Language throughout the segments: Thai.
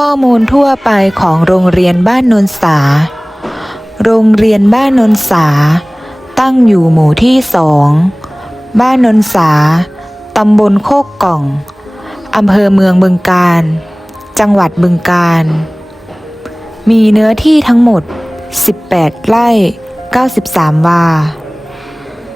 ข้อมูลทั่วไปของโรงเรียนบ้านนนสา โรงเรียนบ้านนนสา ตั้งอยู่หมู่ที่สอง บ้านนนสา ตำบลโคกกล่อง อำเภอเมืองบึงกาฬจังหวัดบึงกาฬมีเนื้อที่ทั้งหมด 18 ไร่ 93 วา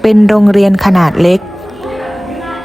เป็นโรงเรียนขนาดเล็ก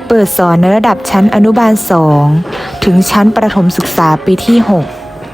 เปิดสอนในระดับชั้นอนุบาล2 ถึงชั้นประถมศึกษาปีที่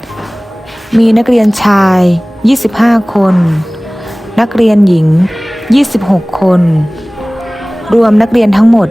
6 มีนักเรียนชาย 25 คน นักเรียนหญิง 26 คน รวมนักเรียนทั้งหมด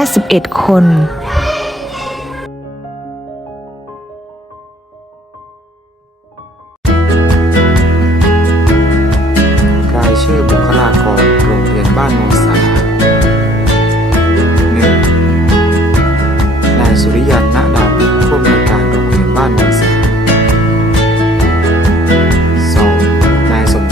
51 คน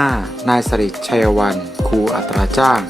5. นายสริชัยวันครูอัตราจ้าง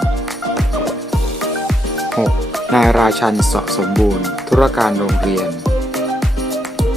6. นายราชันเสาะสมบูรณ์ ธุรการโรงเรียน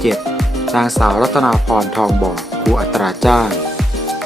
7. นางสาวรัตนาพรทองบอกครูอัตราจ้าง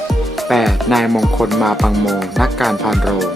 8. นายมงคลมาปังโม นักการพานโรง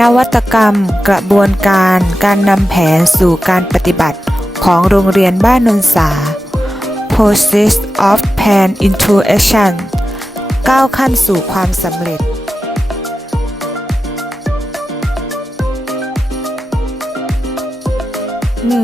นวัตกรรม กระบวนการการนำแผนสู่การปฏิบัติของโรงเรียนบ้านนนสา Process of Plan into Action ก้าวขั้นสู่ความสำเร็จ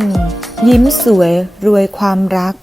1. ยิ้มสวยรวยความรัก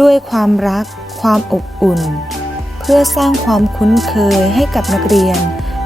ด้วยความรัก ความอบอุ่น เพื่อสร้างความคุ้นเคยให้กับนักเรียน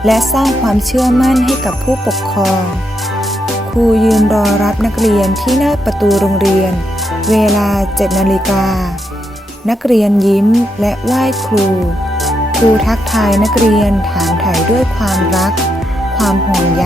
และสร้างความเชื่อมั่นให้กับผู้ปกครอง ครูยืนรอรับนักเรียนที่หน้าประตูโรงเรียน เวลา 7 นาฬิกา นักเรียนยิ้มและไหว้ครู ครูทักทายนักเรียนถามถ่ายด้วยความรัก ความห่วงใย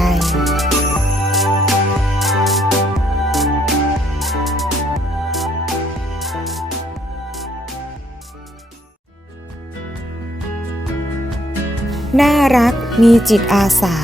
น่ารักมีจิตอาสา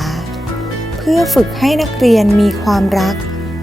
เพื่อฝึกให้นักเรียนมีความรัก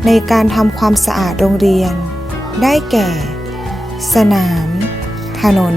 ในการทำความสะอาดโรงเรียน ได้แก่ สนาม นน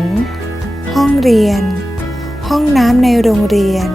ห้องเรียน ห้องน้ำในโรงเรียน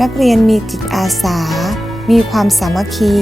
นักเรียนมีจิตอาสา มีความสามัคคี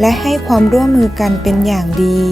และให้ความร่วมมือกันเป็นอย่างดี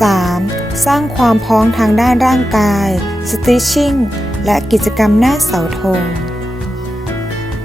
3. สร้างความพร้อมทางด้านร่างกาย stitching และกิจกรรมหน้าเสาธง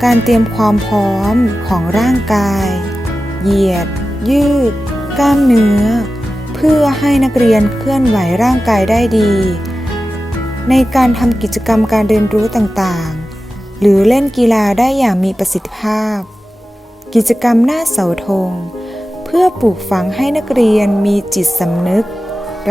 การเตรียมความพร้อมของร่างกาย เหยียด ยืด กล้ามเนื้อ เพื่อให้นักเรียนเคลื่อนไหวร่างกายได้ดี ในการทำกิจกรรมการเรียนรู้ต่างๆ หรือเล่นกีฬาได้อย่างมีประสิทธิภาพ กิจกรรมหน้าเสาธง เพื่อปลูกฝังให้นักเรียนมีจิตสำนึก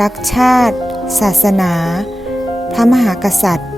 รักชาติ ศาสนา พระมหากษัตริย์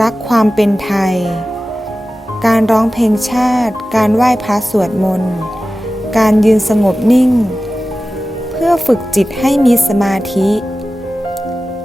รักความเป็นไทย การร้องเพลงชาติ การไหว้พระสวดมนต์ การยืนสงบนิ่ง เพื่อฝึกจิตให้มีสมาธิ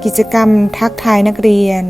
กิจกรรมทักทายนักเรียน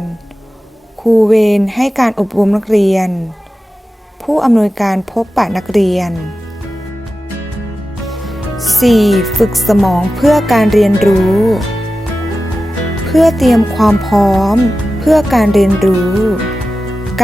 ครูเวรให้การอบรมนักเรียน ผู้อำนวยการพบปะนักเรียน 4. ฝึกสมองเพื่อการเรียนรู้ เพื่อเตรียมความพร้อม เพื่อการเรียนรู้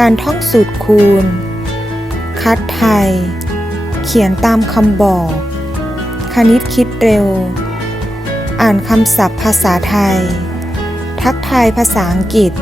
การท่องสูตรคูณ คัดไทย เขียนตามคำบอก คณิตคิดเร็ว อ่านคำศัพท์ภาษาไทย ทักทายภาษาอังกฤษ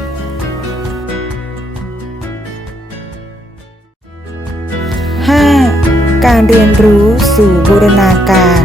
5. การเรียนรู้สู่บูรณาการ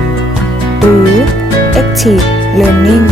หรือ active learning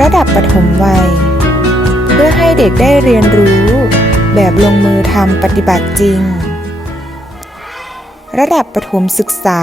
ระดับปฐมวัย พื่อให้เด็กได้เรียนรู้ แบบลงมือทำปฏิบัติจริง ระดับประถมศึกษา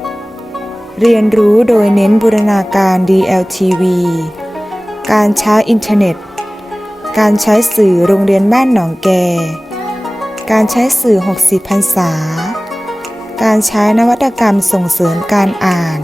1-6 เรียนรู้โดยเน้นบูรณาการ DLTV การใช้อินเทอร์เน็ต การใช้สื่อโรงเรียนบ้านหนองแก การใช้สื่อ 60พรรษา การใช้นวัตกรรมส่งเสริมการอ่าน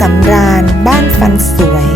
สำราญบ้านฟันสวย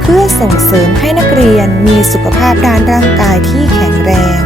เพื่อส่งเสริมให้นักเรียนมีสุขภาพด้านร่างกายที่แข็งแรง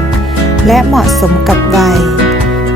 และเหมาะสมกับวัย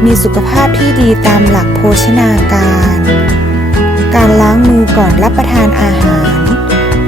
มีสุขภาพที่ดีตามหลักโภชนาการ การล้างมือก่อนรับประทานอาหาร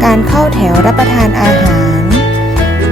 การเข้าแถวรับประทานอาหาร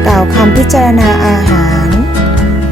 กล่าวคำพิจารณาอาหาร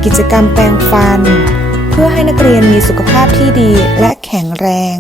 กิจกรรมแปรงฟัน เพื่อให้นักเรียนมีสุขภาพที่ดีและแข็งแรง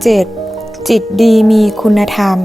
7. จิตดีมีคุณธรรม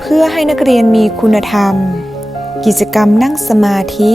เพื่อให้นักเรียนมีคุณธรรม กิจกรรมนั่งสมาธิ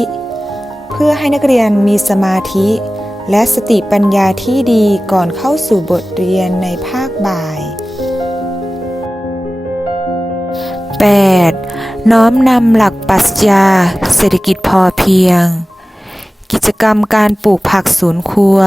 เพื่อให้นักเรียนมีสมาธิ และสติปัญญาที่ดีก่อนเข้าสู่บทเรียนในภาคบ่าย 8. น้อมนำหลักปรัชญาเศรษฐกิจพอเพียง กิจกรรมการปลูกผักสวนครัว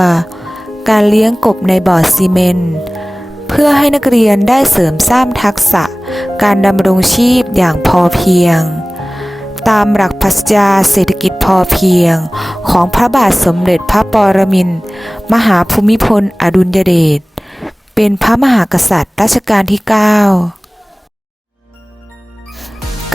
การเลี้ยงกบในบ่อซีเมนต์ เพื่อให้นักเรียนได้เสริมสร้างทักษะ การดำรงชีพอย่างพอเพียง ตามหลักปรัชญาเศรษฐกิจพอเพียง ของพระบาทสมเด็จพระปรมินทรมหาภูมิพลอดุลยเดชเป็นพระมหากษัตริย์รัชกาลที่ 9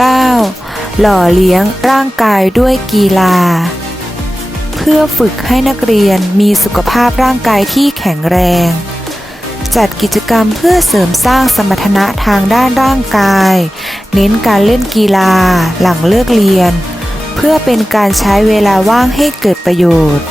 9. หล่อเลี้ยงร่างกายด้วยกีฬา เพื่อฝึกให้นักเรียนมีสุขภาพร่างกายที่แข็งแรง จัดกิจกรรมเพื่อเสริมสร้างสมรรถนะทางด้านร่างกาย เน้นการเล่นกีฬาหลังเลิกเรียน เพื่อเป็นการใช้เวลาว่างให้เกิดประโยชน์